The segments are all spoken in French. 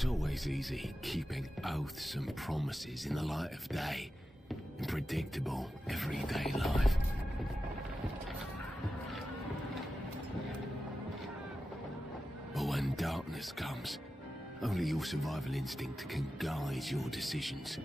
It's always easy keeping oaths and promises in the light of day, in predictable, everyday life. But when darkness comes, only your survival instinct can guide your decisions.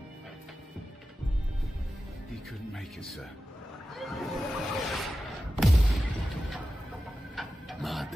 He couldn't make it, sir. Mud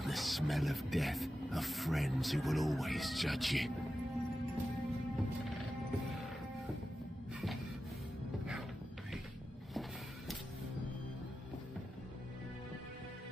and the smell of death are friends who will always judge you.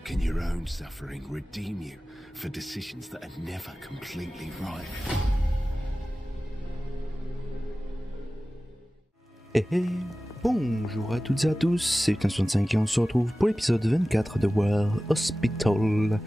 Can your own suffering redeem you for decisions that are never completely right? Eh eh, bonjour à toutes et à tous, c'est 865 et on se retrouve pour l'épisode 24 de War Hospital.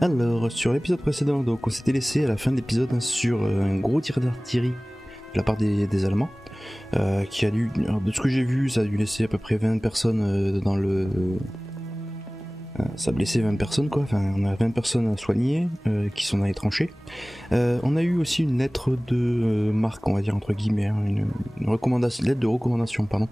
Alors, sur l'épisode précédent, donc on s'était laissé à la fin de l'épisode sur euh, un gros tir d'artillerie de la part des, Allemands, euh, qui a dû, de ce que j'ai vu, ça a dû laisser à peu près 20 personnes euh, dans le... ça a blessé 20 personnes quoi, enfin on a 20 personnes à soigner qui sont dans les tranchées. On a eu aussi une lettre de marque, on va dire entre guillemets, hein, une, une recommandation, lettre de recommandation, pardon,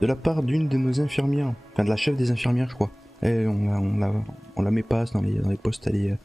de la part d'une de nos infirmières, enfin de la chef des infirmières, je crois. On la, met pas dans les, postes, elle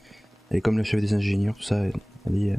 est, comme la chef des ingénieurs, tout ça, elle, est euh,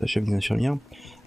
la chef des infirmières,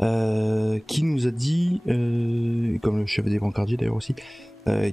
euh, qui nous a dit, euh, comme le chef des brancardiers d'ailleurs aussi,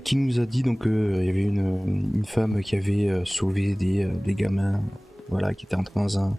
qui nous a dit donc il y avait une, femme qui avait sauvé des, gamins, voilà, qui était entrée dans un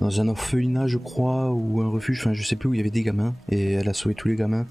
dans un orphelinat je crois ou un refuge, enfin je sais plus où il y avait des gamins et elle a sauvé tous les gamins.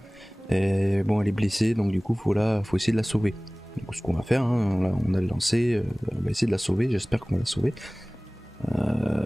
Bon elle est blessée donc du coup faut là faut essayer de la sauver. Donc ce qu'on va faire, hein, on, a lancé, euh, on va essayer de la sauver, j'espère qu'on va la sauver. Euh,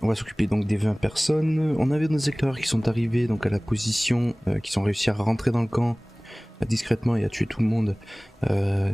on va s'occuper donc des 20 personnes. On avait nos éclaireurs qui sont arrivés donc à la position, euh, qui sont réussi à rentrer dans le camp discrètement et à tuer tout le monde,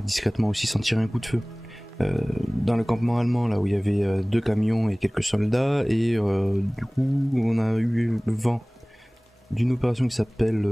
discrètement aussi sans tirer un coup de feu. Dans le campement allemand, là où il y avait deux camions et quelques soldats, et du coup on a eu le vent d'une opération qui s'appelle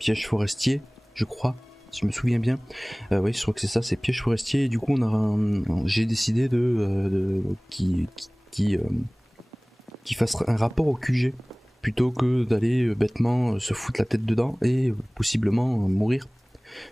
piège forestier, je crois, si je me souviens bien. Euh, oui, je crois que c'est ça, c'est piège forestier. Et du coup, on a j'ai décidé de, euh, qui qui euh, qui fasse un rapport au QG plutôt que d'aller bêtement se foutre la tête dedans et possiblement mourir.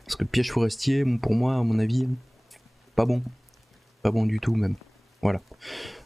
Parce que piège forestier, pour moi, à mon avis, pas bon, pas bon du tout même. Voilà.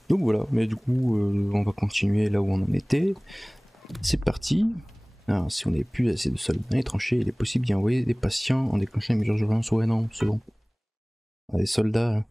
Donc voilà, mais du coup, on va continuer là où on en était. C'est parti. Alors, si on n'avait plus assez de soldats les tranchées, il est possible d'y envoyer des patients en déclenchant les mesures d'urgence. Ouais, non, c'est bon. Ah, Les soldats,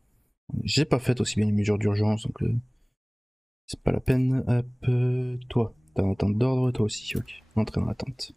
j'ai pas fait aussi bien les mesures d'urgence, donc euh, c'est pas la peine. Hop, euh, toi, t'es en attente d'ordre, toi aussi, ok. Entrez dans l'attente.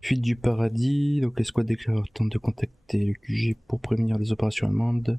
Fuite du paradis, donc les squads d'éclaireurs tentent de contacter le QG pour prévenir des opérations allemandes.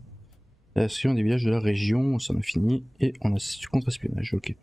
Action des villages de la région, ça en a fini, et on a contre-espionnage, ok.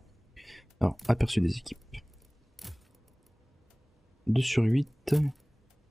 Alors, aperçu des équipes. 2 sur 8,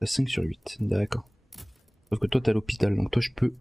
5 sur 8, d'accord. Sauf que toi t'es à l'hôpital, donc toi je peux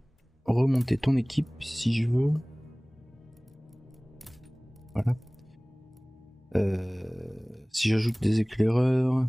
remonter ton équipe si je veux. Voilà. Euh, si j'ajoute des éclaireurs.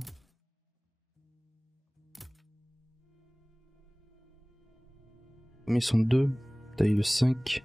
Ils sont 2, taille de 5.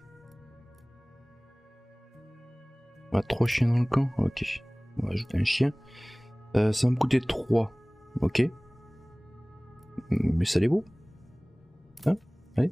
On a 3 chiens dans le camp, ok. On va ajouter un chien. Euh, ça va me coûter 3. Ok. Mais ça les vaut. Hein Allez.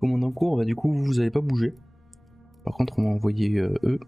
Commandant court, bah du coup vous allez pas bouger. Par contre on va envoyer euh, eux.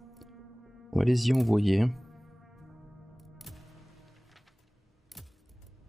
On va les y envoyer. hein.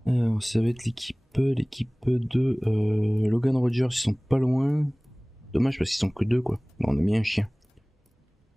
Alors ça va être l'équipe l'équipe de euh, Logan Rogers, ils sont pas loin. Dommage parce qu'ils sont que deux quoi. On a mis un chien.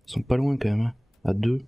Ils sont pas loin quand même. hein. À deux.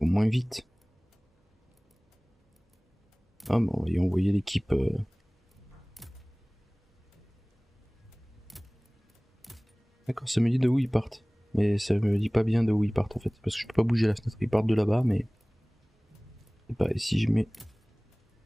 Au moins vite. Ah bon, on va envoyer l'équipe. euh. D'accord, ça me dit de où ils partent. Mais ça me dit pas bien de où ils partent en fait. Parce que je peux pas bouger la fenêtre. Ils partent de là-bas, mais. Et si je mets.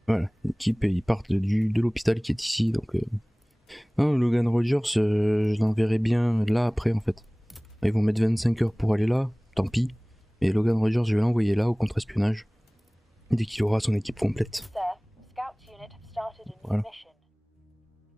Voilà, l'équipe, ils partent du, de l'hôpital qui est ici, donc. Euh... Logan Rogers, euh, je l'enverrai bien là après en fait. Ils vont mettre 25 heures pour aller là, tant pis. Et Logan Rogers, je vais l'envoyer là au contre-espionnage. Dès qu'il aura son équipe complète. Voilà.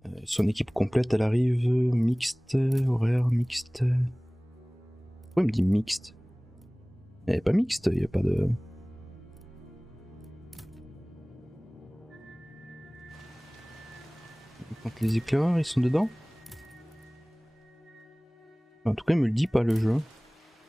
Euh, son équipe complète, elle arrive mixte, horaire mixte. Pourquoi il me dit mixte? Elle est pas mixte, il n'y a pas de. Quand les éclaireurs ils sont dedans? En tout cas, il me le dit pas le jeu.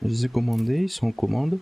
Je les ai commandés, ils sont en commande.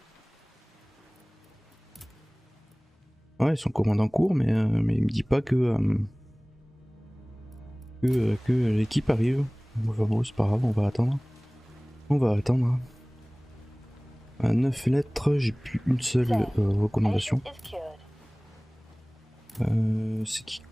Ouais, ils sont en commande en cours, mais, euh, mais il me dit pas que. euh, que, euh, que l'équipe arrive. Enfin bon, c'est pas grave, on va attendre. On va attendre. À 9 lettres, j'ai plus une seule euh, recommandation. C'est qui?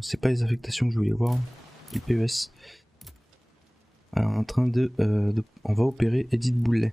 C'est pas les affectations que je voulais voir. Du PES. Alors, en train de, euh, de- On va opérer Edith Boulet.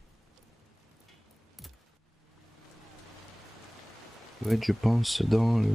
Être, je pense, dans le,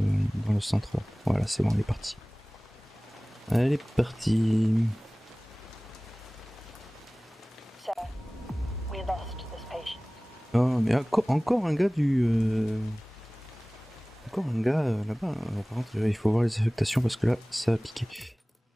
dans le centre. Voilà, c'est bon, elle est partie. Elle est partie. Patient. Oh, mais encore, un gars du. euh, Encore un gars euh, là-bas. hein. Par contre, euh, il faut voir les affectations parce que là, ça a piqué.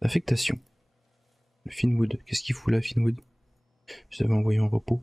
Affectation. Finwood. Qu'est-ce qu'il fout là, Finwood? Je t'avais envoyé en repos.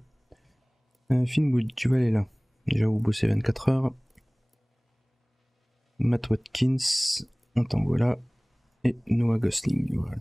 Euh, Finwood, tu vas aller là. Déjà, vous bossez 24 heures. Matt Watkins, on t'envoie là. Et Noah Gosling, voilà.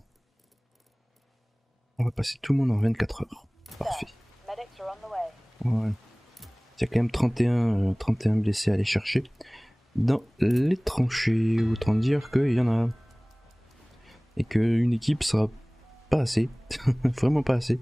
On va passer tout le monde en 24 heures. Parfait. Ouais. Il y a quand même 31, euh, 31 blessés à aller chercher dans les tranchées. Autant dire qu'il y en a. Et qu'une équipe sera pas assez. Vraiment pas assez.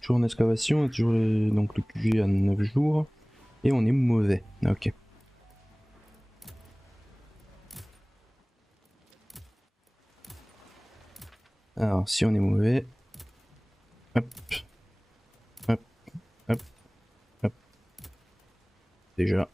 Toujours en excavation, toujours donc le QG à 9 jours. Et on est mauvais. Ok. Alors, si on est mauvais. Hop. Hop. Hop. Hop. Déjà.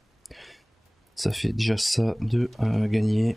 Ça fait déjà ça de euh, gagner.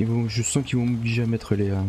Ils vont, je sens qu'ils vont m'obliger à mettre les, euh,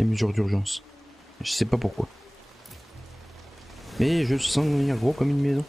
mesures d'urgence. Je sais pas pourquoi. Mais je sens venir gros comme une maison.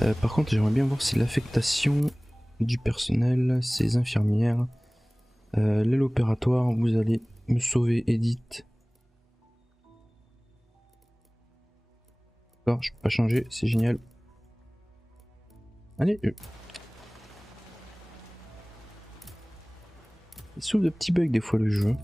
Euh, par contre, j'aimerais bien voir si l'affectation du personnel, ces infirmières, euh, l'aile opératoire, vous allez me sauver Edith. D'accord, je peux pas changer, c'est génial. Allez, je... Il souffre de petits bugs des fois le jeu.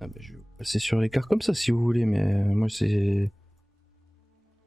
Ah bah je vais passer sur les cartes comme ça si vous voulez, mais euh, moi c'est...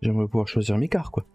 J'aimerais pouvoir choisir mes cartes quoi.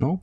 Non?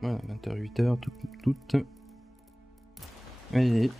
Voilà, 20h, 8h, tout, tout. Allez,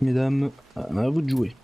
mesdames, à vous de jouer.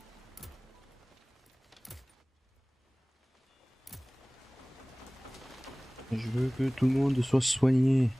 Je veux que tout le monde soit soigné.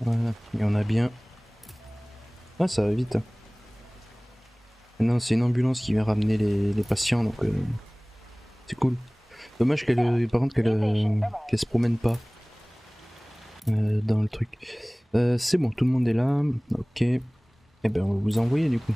Voilà, il y en a bien. Ah, ça va vite. Non, c'est une ambulance qui vient ramener les, patients, donc euh, c'est cool. Dommage qu'elle, euh, par contre, qu'elle, euh, qu'elle se promène pas dans le truc. C'est bon, tout le monde est là. Ok. Eh ben, on va vous envoyer du coup.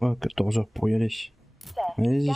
Oh, 14 heures pour y aller. Allez-y.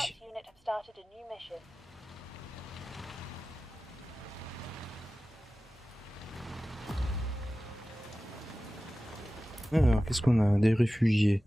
Alors, qu'est-ce qu'on a Des réfugiés.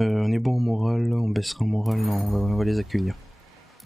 Euh, on est bon en moral, on baissera en moral, non, on va, on va les accueillir.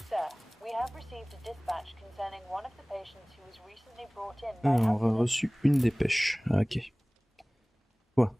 Sir, we have received a dispatch concerning one of the patients who was recently brought in by Alors, on a reçu une dépêche. Ah, ok. Quoi?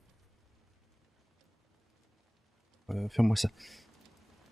Euh, Fais-moi ça.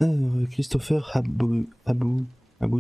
Alors, Christopher Abou... Abou... About.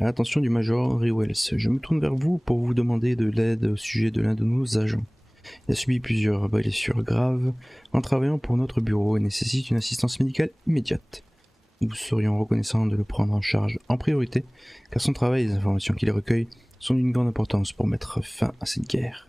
À du Major Rewells, je me tourne vers vous pour vous demander de l'aide au sujet de l'un de nos agents. Il a subi plusieurs blessures graves en travaillant pour notre bureau et nécessite une assistance médicale immédiate. Nous serions reconnaissants de le prendre en charge en priorité, car son travail et les informations qu'il recueille sont d'une grande importance pour mettre fin à cette guerre.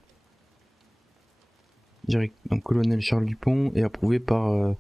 Direct, donc colonel Charles Dupont est approuvé par euh,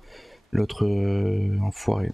l'autre euh, enfoiré.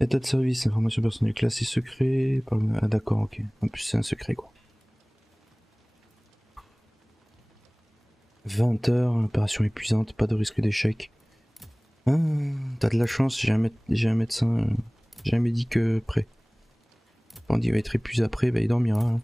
État de service, information personnelle classée secret. Ah d'accord, ok. En plus c'est un secret quoi. 20 heures, opération épuisante, pas de risque d'échec. Ah, t'as de la chance, j'ai un, un médecin, j'ai un médic euh, prêt. Quand il va être épuisé après, bah, il dormira. hein.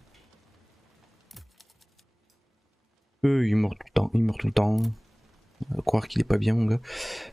Euh, il meurt tout le temps, il meurt tout le temps. Croire qu'il est pas bien, mon gars.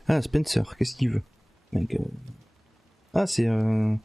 Ah, Spencer, qu'est-ce qu'il veut? Euh, Ah, c'est un...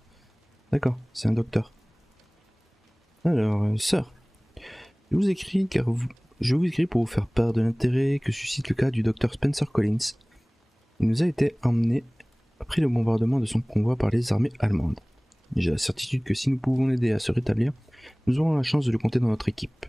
D'accord, c'est un docteur. Alors, euh, sœur, je vous écris car je vous écris pour vous faire part de l'intérêt que suscite le cas du docteur Spencer Collins. Il nous a été emmené après le bombardement de son convoi par les armées allemandes. J'ai la certitude que si nous pouvons l'aider à se rétablir, nous aurons la chance de le compter dans notre équipe.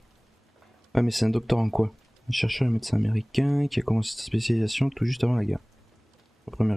Ah mais c'est un docteur en quoi? Un chercheur et médecin américain qui a commencé sa spécialisation tout juste avant la guerre. La première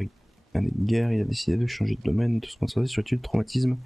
année de guerre, il a décidé de changer de domaine, de se concentrer sur l'étude de traumatisme.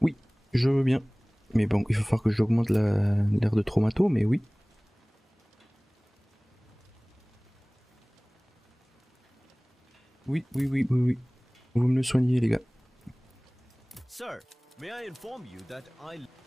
Oui, je veux bien. Mais bon, il va falloir que j'augmente la- l'aire de traumato, mais oui. Oui, oui, oui, oui, oui. Vous me le soignez, les gars. Sir,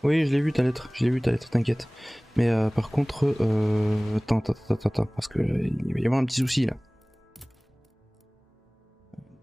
Oui, je l'ai vu ta lettre, je l'ai vu ta lettre, t'inquiète. Mais euh, par contre, euh... attends, attends, attends, attends, parce que euh, il va y avoir un petit souci là.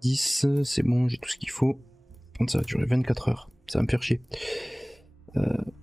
10, c'est bon, j'ai tout ce qu'il faut. Par contre, ça va durer 24 heures, ça va me faire chier.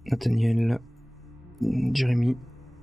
Nathaniel, Jeremy,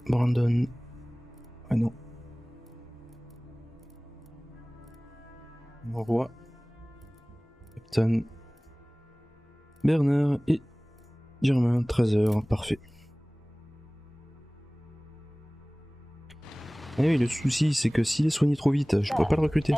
Brandon. Ah non. Roi, Captain, Bernard et Germain, 13h, parfait. Eh oui, le souci, c'est que s'il est soigné trop vite, je pourrais pas le recruter.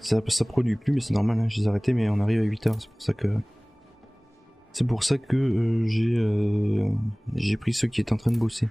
Ça, ça produit plus, mais c'est normal, hein, je les ai arrêtés, mais on arrive à 8h, c'est pour ça que... C'est pour ça que euh, j'ai euh, j'ai pris ceux qui étaient en train de bosser.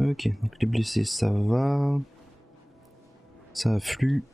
Ok, donc les blessés, ça va. Ça afflue.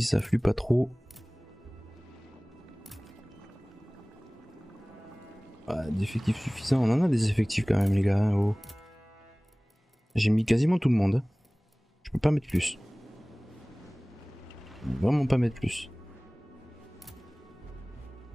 Ça afflue pas trop. Ah, d'effectifs suffisants, on en a des effectifs quand même, les gars. hein, oh. J'ai mis quasiment tout le monde. hein. Je peux pas mettre plus. Vraiment pas mettre plus.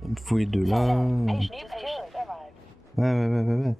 Il me faut les deux là. Ouais, ouais, ouais, ouais, ouais.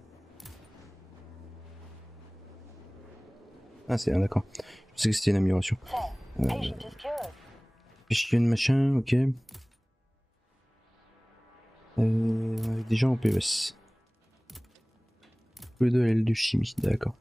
Ah, c'est ah, d'accord. Je sais que c'était une amélioration. Euh, Piston machin, ok. Euh, avec des gens en PES. Tous les deux à l'aile de chimie, d'accord.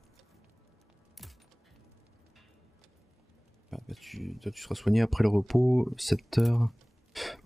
Ah, bah, tu, toi, tu seras soigné après le repos, 7 heures.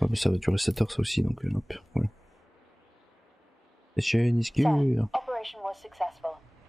Ouais, mais ça va durer 7 heures ça aussi, donc euh, hop, voilà.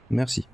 Merci.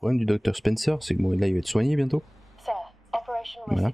Problème du docteur Spencer, c'est que bon, là il va être soigné bientôt. Voilà.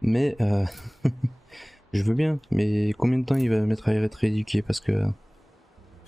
Mais euh, je veux bien, mais combien de temps il va mettre à être rééduqué? Parce que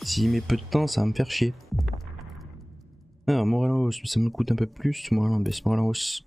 s'il met peu de temps, ça va me faire chier. Alors, moral en hausse, ça me coûte un peu plus. Moral en baisse, moral en hausse.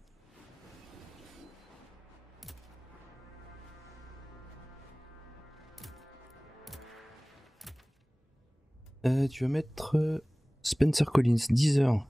Euh, tu vas mettre euh, Spencer Collins, 10 heures.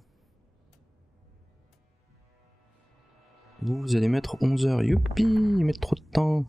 Vous, vous allez mettre 11 heures. Youpi, ils mettent trop de temps.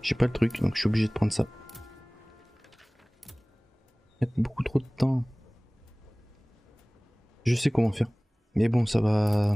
J'ai pas le truc, donc je suis obligé de prendre ça. Ils mettent beaucoup trop de temps. Je sais comment faire. Mais bon, ça va...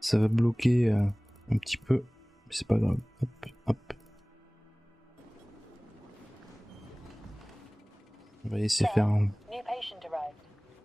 Ça va bloquer euh, un petit peu. Mais c'est pas grave. Hop, hop. On va laisser faire un...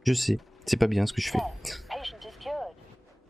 Je sais, c'est pas bien ce que je fais.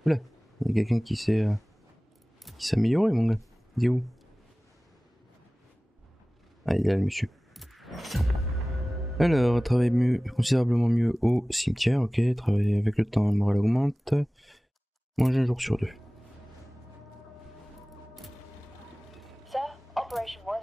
Oula, il y a quelqu'un qui s'est... euh, qui s'est amélioré, mon gars. Il est où? Ah, il est là, le monsieur. Alors, travaille mieux, considérablement mieux au cimetière, ok. Travailler avec le temps, le moral augmente. Manger un jour sur deux.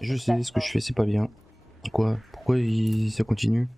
Je sais ce que je fais, c'est pas bien. Quoi? Pourquoi il... ça continue?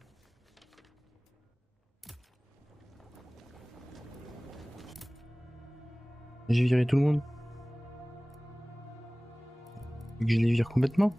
J'ai viré tout le monde Et que je les vire complètement.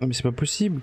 Non mais c'est pas possible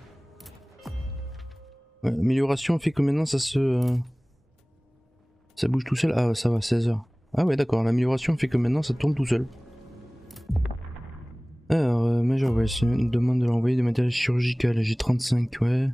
Ouais, Amélioration fait que maintenant ça se. euh, Ça bouge tout seul. Ah, ça va, 16h. Ah, ouais, d'accord. L'amélioration fait que maintenant ça tourne tout seul. Alors, euh, Major une demande de l'envoyer du matériel chirurgical. J'ai 35, ouais.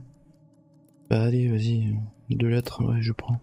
Bah, allez, vas-y. euh, Deux lettres, ouais, je prends.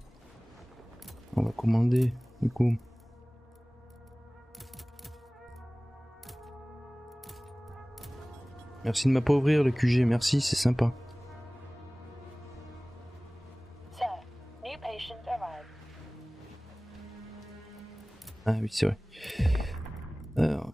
On va commander, du coup. Merci de m'appauvrir le QG, merci, c'est sympa. Ah oui, c'est vrai. Alors,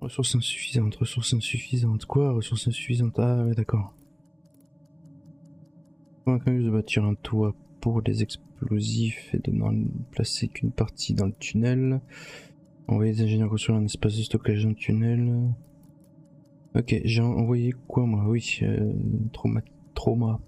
ressources insuffisantes, ressources insuffisantes. Quoi Ressources insuffisantes? Ah ouais, d'accord. Convaincu de bâtir un toit pour les explosifs et de n'en placer qu'une partie dans le tunnel. Envoyer des ingénieurs construire un espace de stockage dans le tunnel. Ok, j'ai envoyé quoi moi? Oui, euh, trauma. Trauma.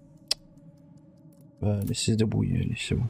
Bah, laissez se débrouiller, allez, c'est bon.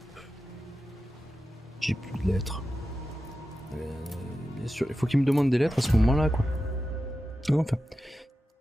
J'ai plus de lettres. Euh, bien sûr, il faut qu'il me demande des lettres à ce moment-là, quoi. Ah, Enfin.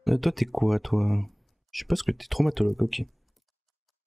Euh, toi, t'es quoi, toi? Je sais pas ce que t'es traumatologue, ok.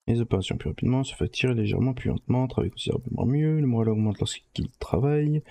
Les opérations plus rapidement, se fatigue légèrement plus lentement, travaille considérablement mieux, le moral augmente lorsqu'il travaille,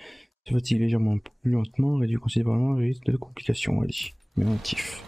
se fatigue légèrement plus lentement, réduit considérablement le risque de complications, allez. Inventif.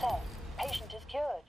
Sir, patient is cured.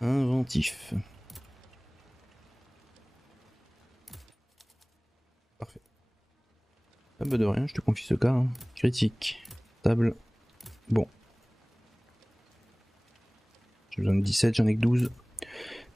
Inventif. Parfait. Ah bah de rien, je te confie ce cas. hein. Critique. Table. Bon. J'ai besoin de 17, j'en ai que 12.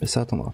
Mais ça attendra.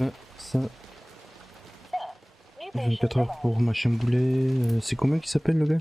Ah, ça, New patient 24 heures pour machin boulet. Euh, C'est combien qui s'appelle le gars?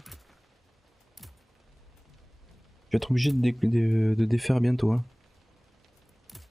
Je vais être obligé de, dé- de- de défaire bientôt. Hein.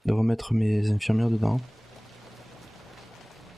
De remettre mes infirmières dedans.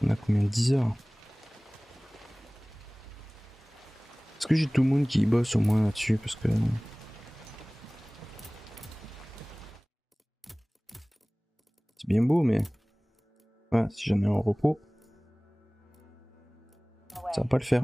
On a combien? 10 heures Est-ce que j'ai tout le monde qui bosse au moins là-dessus? Parce que. Bien beau, mais. Si j'en ai en repos, ça va pas le faire.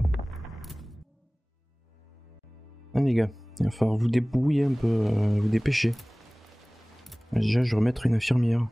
Ah les gars, il va falloir vous débrouiller un peu, euh, vous dépêcher. Déjà, je vais remettre une infirmière.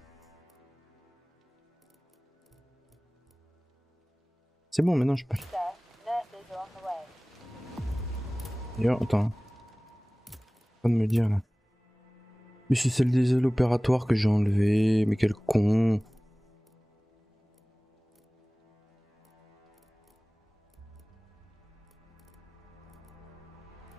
C'est bon, maintenant je peux. D'ailleurs, attends. Pas de me dire là. Mais c'est celle des ailes opératoires que j'ai enlevé. Mais quel con.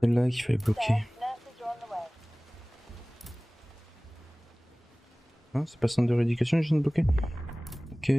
Celle-là qu'il fallait bloquer. Hein, c'est pas centre de rééducation je viens de bloquer? Ok.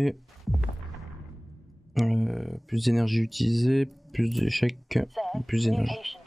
Euh, plus d'énergie utilisée, plus d'échecs, plus d'énergie.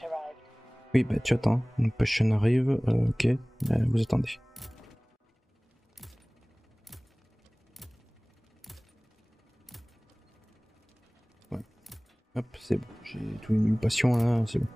Oui, bah tu attends. Une passion arrive. euh, ok, bah, vous attendez. Hop, c'est bon. J'ai tout une passion là, c'est bon.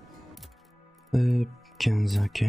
Euh, 15, ok.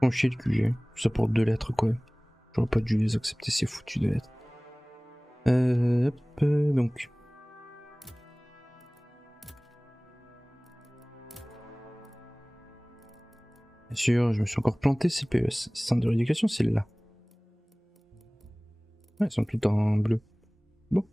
Bon, chier le QG. Ça pour deux lettres quoi. J'aurais pas dû les accepter ces foutus de lettres. Euh, euh, donc. Bien sûr, je me suis encore planté CPES. Centre de rééducation, c'est là. Ouais, ils sont tout en bleu. Bon.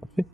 Parfait.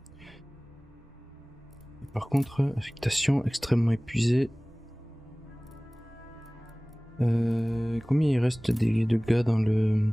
Par contre, affectation extrêmement épuisée. Euh, combien il reste des, de gars dans le...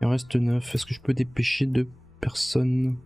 Il reste 9. Est-ce que je peux dépêcher deux personnes?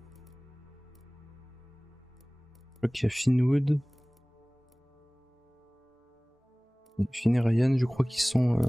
A Finwood. Finn et Ryan, je crois qu'ils sont... Euh...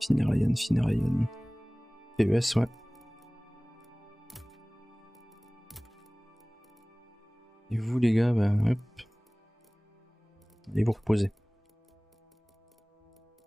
Finn. PES, ouais. Et vous les gars, bah hop. Allez vous reposer.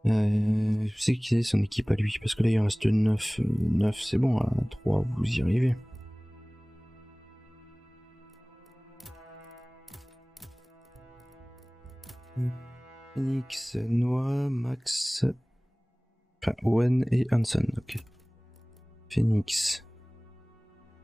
Euh, je sais qui est son équipe à lui, parce que là il reste 9. 9 c'est bon, à 3 vous y arrivez. Phoenix, Noah, Max, enfin Owen et Hanson, ok. Phoenix.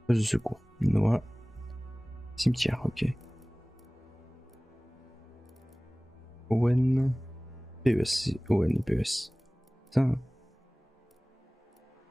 Poste de secours. Noix. Cimetière, ok. Owen. PES, c'est Owen et PES. Putain.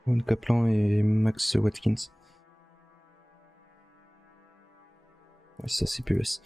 Owen Kaplan et Max Watkins. Ouais, ça c'est PES.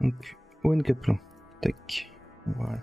Donc, Owen Kaplan. Tac. Voilà.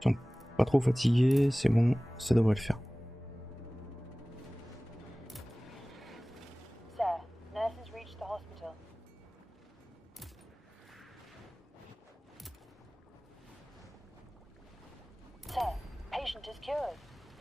Ils sont pas trop fatigués, c'est bon, ça devrait le faire.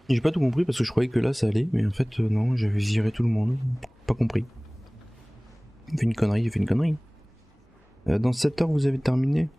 J'ai pas tout compris parce que je croyais que là ça allait, mais en fait euh, non, j'avais viré tout le monde. Pas compris. Il fait une connerie, il fait une connerie. Euh, dans 7 heures vous avez terminé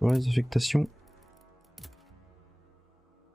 Voilà les affectations.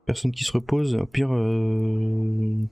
Personne qui se repose, au pire... Euh...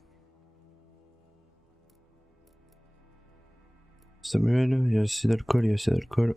Samuel, il y a assez d'alcool, il y a assez d'alcool.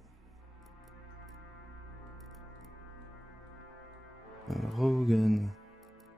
Euh, Rogan.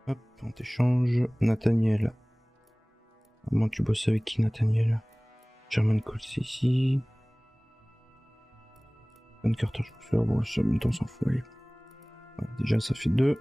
Hop, on t'échange. Nathaniel. Comment tu bosses avec qui, Nathaniel German Cole, c'est ici. Van Carter, je. Bon, ça, en même temps, s'en fout. Voilà, déjà, ça fait deux.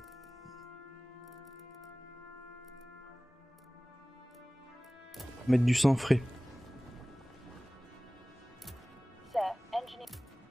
Mettre du sang frais.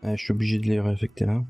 Ouais, je suis obligé de les réaffecter là.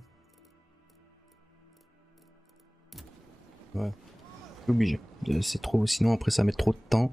Ouais. Obligé. Euh, C'est trop, sinon après ça mettre trop de temps.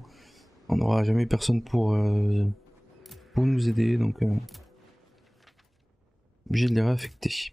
On n'aura jamais personne pour, euh, pour nous aider, donc euh, obligé de les réaffecter.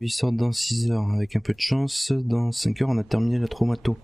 Ils sortent dans 6 heures avec un peu de chance. Dans 5 heures, on a terminé la traumato.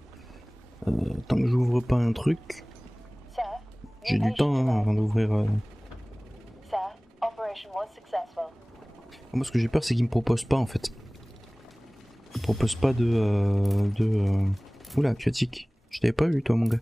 Tant que j'ouvre pas un truc, j'ai du temps hein, avant d'ouvrir. euh. Successful. Moi, ce que j'ai peur, c'est qu'ils me proposent pas en fait. Ils me proposent pas de. Euh, de euh... Oula, tu as tic. Je t'avais pas vu, toi, mon gars.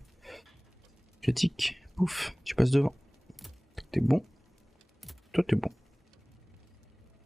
Tu as tic. Pouf, tu passes devant. T'es bon. Toi, t'es bon.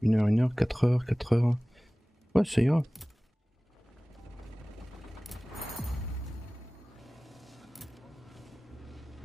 1 heure, 1 heure, 4 heures, 4 heures. Ouais, ça ira.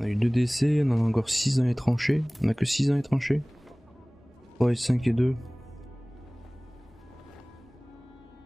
On a eu 2 décès, on en a encore 6 dans les tranchées. On a que 6 dans les tranchées. 3 et 5 et 2.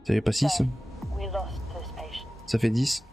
Ça fait pas 6 hein. Ça fait 10.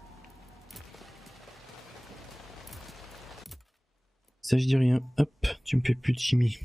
Ça je dis rien. Hop, tu me fais plus de chimie.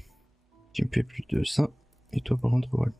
Tu me fais plus de ça. Et toi par contre, voilà.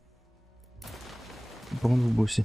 Par contre, vous bossez.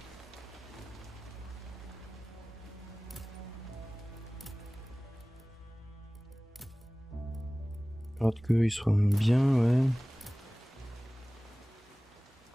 Qu'ils soient bien, ouais.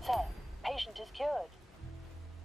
Sir, patient is cured.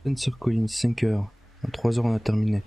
Spencer Collins, 5 heures. En 3 heures, on a terminé.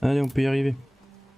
Allez, on peut y arriver.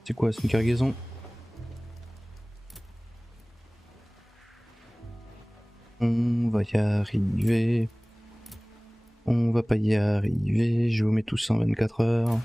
C'est quoi, c'est une cargaison? On va y arriver. On va pas y arriver. Je vous mets tous en 24 heures.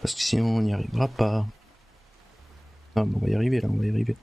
Parce que sinon, on n'y arrivera pas. Ah, bon, on va y arriver là, on va y arriver.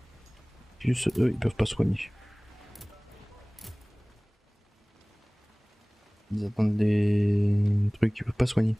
Juste eux, ils peuvent pas soigner. Ils attendent des trucs qu'ils peuvent pas soigner.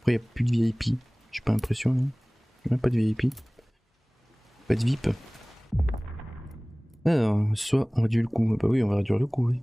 Après, il n'y a plus de VIP. J'ai pas l'impression, non Même pas de VIP. Pas de VIP. Alors, soit on réduit le coût. Bah oui, on va réduire le coût, oui.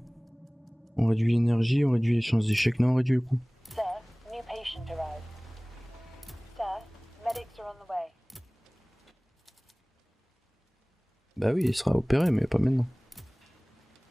On réduit l'énergie, on réduit les chances d'échec. Non, on réduit le coût. New patient arrived. Bah oui, il sera opéré, mais pas maintenant.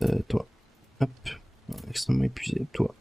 Euh, toi. Hop. Extrêmement épuisé. Toi.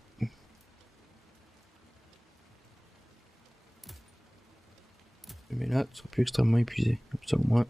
Mais là, tu seras plus extrêmement épuisé. Comme ça, au moins,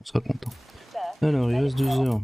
on sera content. Alors, il reste deux heures.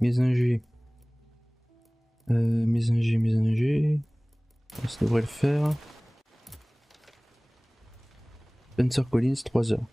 Mes ingés. Euh, mes ingés, mes ingés. Ça devrait le faire. Spencer Collins, 3 heures.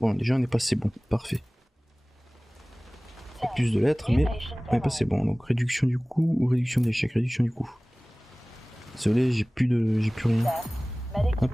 Bon, déjà, on est passé bon. Parfait. Plus de lettres, mais on est passé bon. Donc, réduction du coût ou réduction d'échec? Réduction du coût. Désolé, j'ai plus de. j'ai plus rien. Hop.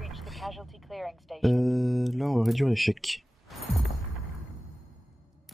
Euh, là, on va réduire l'échec.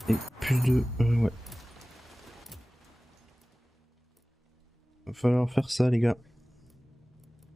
Et plus de. euh, ouais. Va falloir faire ça, les gars.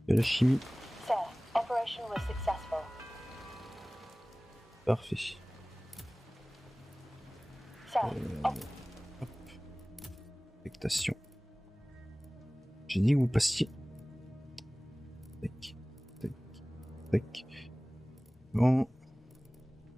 De la chimie, parfait. Sir, op- Affectation. J'ai dit que vous passiez. Tac, tac, tac. Bon.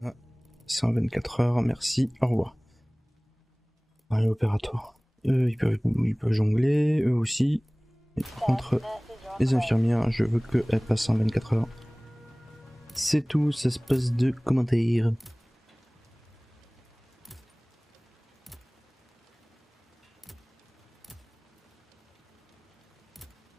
Ah, 124 heures, merci, au revoir. Allez, opératoire. Eux, ils peuvent, ils peuvent jongler, eux aussi. Et par contre, les infirmières, je veux qu'elles passent en 24 heures. C'est tout, ça se passe de commentaires.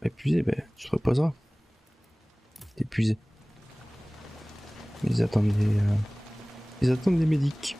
Épuisé, ben, tu te reposeras. T'es épuisé. Ils attendent des. euh, Ils attendent des médics.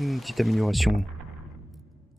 Une petite amélioration.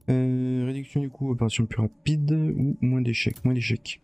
Euh, réduction du coût, opération plus rapide ou moins d'échecs Moins d'échecs.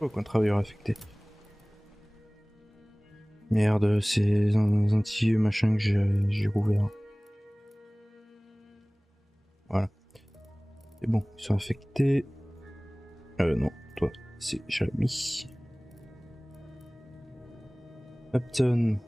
Aucun travailleur affecté. Merde, c'est un anti machin que j'ai rouvert. Voilà. C'est bon, ils sont affectés. Euh, non, toi, c'est Jeremy. Upton.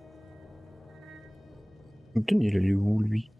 Upton, il allait où, lui?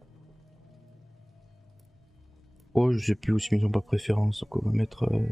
Oh, je sais plus où ils ont pas préférence, donc on va mettre... euh,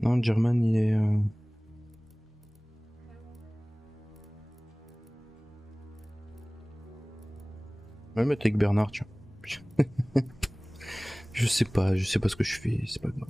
Non, German, il est... euh, On va mettre avec Bernard, tiens. je sais pas, je sais pas ce que je fais, c'est pas grave.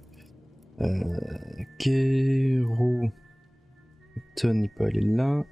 Euh... Kero... Upton, il peut aller là.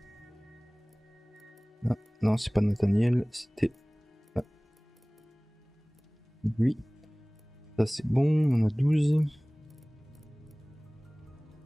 Non, c'est pas Nathaniel, c'était... Lui. Ça c'est bon, on a 12.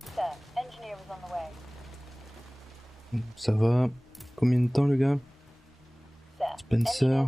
Sir, engineer was on the way. Ça va. Combien de temps le gars? Spencer.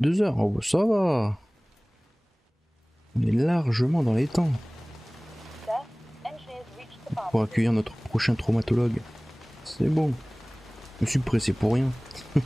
Deux heures, oh bah, ça va. On est largement dans les temps pour accueillir notre prochain traumatologue. C'est bon. Je me suis pressé pour rien.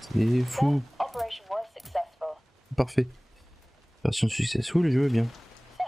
C'est fou. operation was successful. Parfait. Version successful, je veux bien. Sir,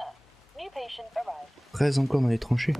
new patient arrived. 13 encore dans les tranchées.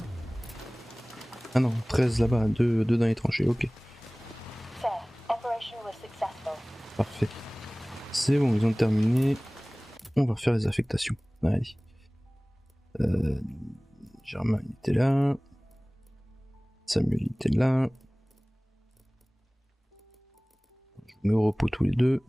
Ah non, 13 là-bas, 2, dans les tranchées, ok. Sir, operation was successful. Parfait. C'est bon, ils ont terminé. On va refaire les affectations. Allez. Euh, Germain était là. Samuel était là. Je vous mets au repos tous les deux.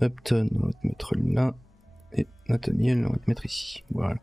Upton, on va te mettre là. Et Nathaniel, on va te mettre ici. Voilà.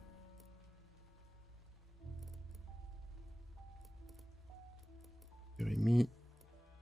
Jérémy.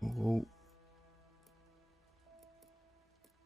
Moreau.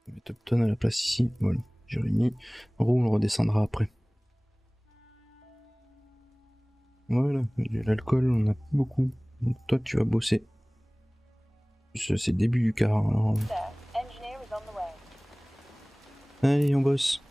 On va mettre Upton à la place ici. Voilà. Jérémy. Roux, on redescendra après. Voilà. De L'alcool, on a plus beaucoup. Donc toi, tu vas bosser. Ce- C'est le début du car. alors. Allez, on bosse.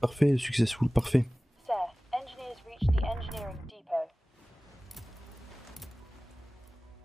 Parfait, successful, parfait. Sir, engineers reached the engineering depot.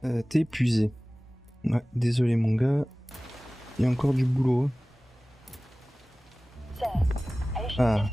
Euh, T'es épuisé. Ouais, désolé mon gars. Il y a encore du boulot. hein. Ah.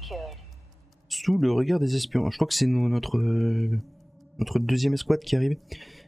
Sous le regard des espions. Je crois que c'est euh, notre deuxième escouade qui est arrivée.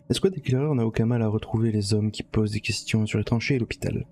L'escouade éclaireur n'a aucun mal à retrouver les hommes qui posent des questions sur les tranchées et l'hôpital.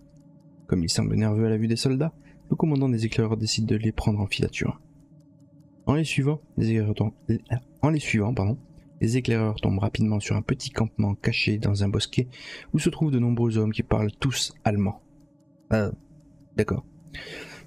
Comme ils semblent nerveux à la vue des soldats, le commandant des éclaireurs décide de les prendre en filature. En les suivant, suivant, pardon, les éclaireurs tombent rapidement sur un petit campement caché dans un bosquet où se trouvent de nombreux hommes qui parlent tous allemand. Ah, d'accord.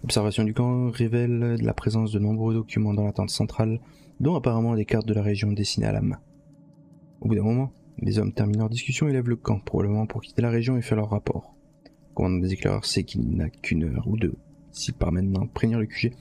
L'observation du camp révèle la présence de nombreux documents dans la tente centrale, dont apparemment des cartes de la région dessinées à la main. Au bout d'un moment, Les hommes terminent leur discussion et lèvent le camp, probablement pour quitter la région et faire leur rapport. Le commandant des éclaireurs sait qu'il n'a qu'une heure ou deux. S'ils partent maintenant prévenir le QG,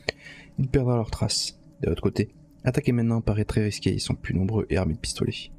il perdra leurs traces. De l'autre côté, attaquer maintenant paraît très risqué, ils sont plus nombreux et armés de pistolets.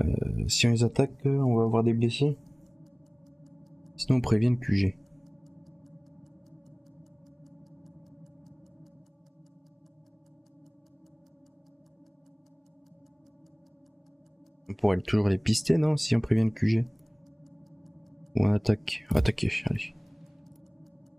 Euh, si on les attaque, on va avoir des blessés? Sinon on prévient le QG. On pourrait toujours les pister, non Si on prévient le QG. Ou on attaque. Attaquer, allez.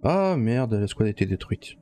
Ah merde, la squad a été détruite.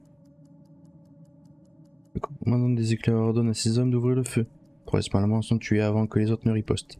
Le commandant des éclaireurs ordonne à ses hommes d'ouvrir le feu. Trois allemands sont tués avant que les autres ne ripostent.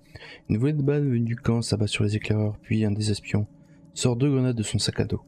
Une volée de balles venue du camp s'abat sur les éclaireurs, puis un des espions sort deux grenades de son sac à dos.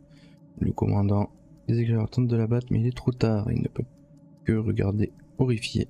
Le commandant des éclaireurs tente de la battre, mais il est trop tard, il ne peut que regarder horrifié.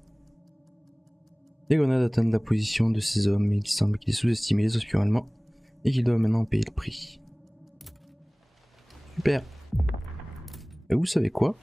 Les grenades atteignent la position de ses hommes, mais il semble qu'il ait sous-estimé les espions allemands et qu'il doit maintenant payer le prix. Super. Et vous savez quoi?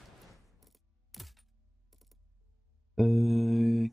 Euh...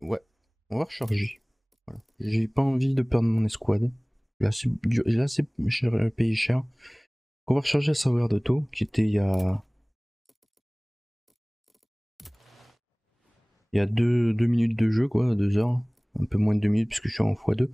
Ouais, on va recharger. J'ai pas envie de perdre mon escouade. Là, c'est là, c'est cher-. On va recharger la sauvegarde auto qui était il y a. Il y a deux, deux minutes de jeu, quoi, deux heures. Un peu moins de deux minutes puisque je suis en x2.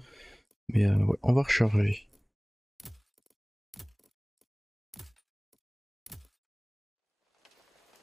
Mais euh, on va recharger.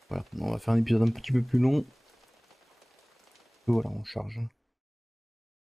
Voilà, on va faire un épisode un petit peu plus long. Voilà, on charge.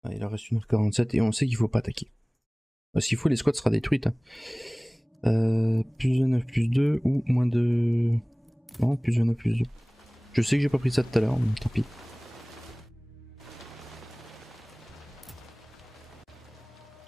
Ah, il en reste 1h47 et on sait qu'il faut pas attaquer. Ah, S'il faut, les squads sera détruite. hein. Euh, plus 29, plus 2 ou moins de. Non, plus 29, plus 2. Je sais que j'ai pas pris ça tout à l'heure, mais tant pis.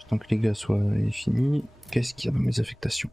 Tant que les gars soient finis, qu'est-ce qu'il y a dans mes affectations?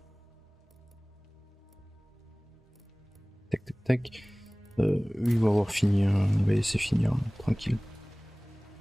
Tac tac tac. Euh, ils vont avoir fini, hein. va laisser finir, hein, tranquille.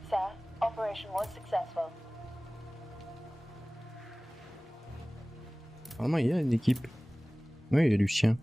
Sir, operation was successful. Normalement, il y a une équipe. Oui, il y a Lucien.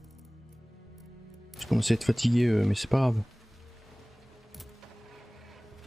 Je commence à être fatigué, euh, mais c'est pas grave.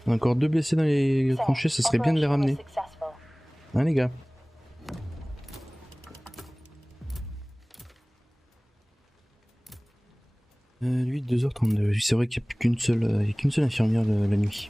A encore deux blessés dans les tranchées, ça serait bien de les ramener. Hein, les gars euh, Lui, 2h32. C'est vrai qu'il n'y a plus qu'une seule, euh, a seule infirmière la nuit.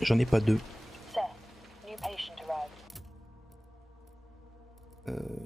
J'en ai pas deux. Sir, new patient arrived. Euh,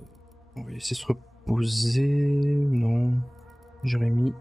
on va laisser se reposer. Non. Jérémy.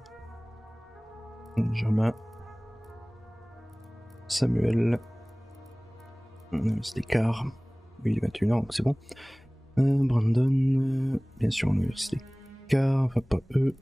Germain. Samuel. C'est l'écart. Oui, il est 21h, donc c'est bon. Euh, Brandon. euh, bien sûr, on a c'est l'écart. Enfin, pas eux.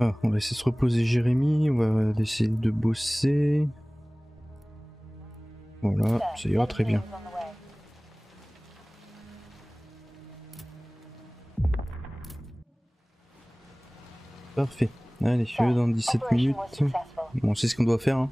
Ah, on va essayer de se reposer Jérémy. On va essayer de bosser. Voilà, ça ira très bien. Parfait. Allez, Sir, eux dans 17 operation minutes. Bon, on sait ce qu'on doit faire. Hein.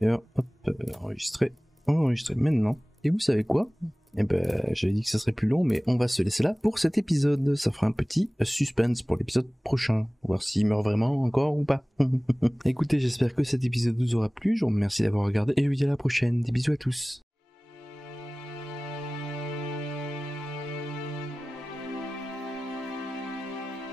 D'ailleurs, hop, euh, enregistrer. Enregistrer maintenant. Et vous savez quoi? Eh ben, j'avais dit que ça serait plus long, mais on va se laisser là pour cet épisode. Ça fera un petit suspense pour l'épisode prochain. Voir s'il meurt vraiment encore ou pas. Écoutez, j'espère que cet épisode vous aura plu. Je vous remercie d'avoir regardé et je vous dis à la prochaine. Des bisous à tous.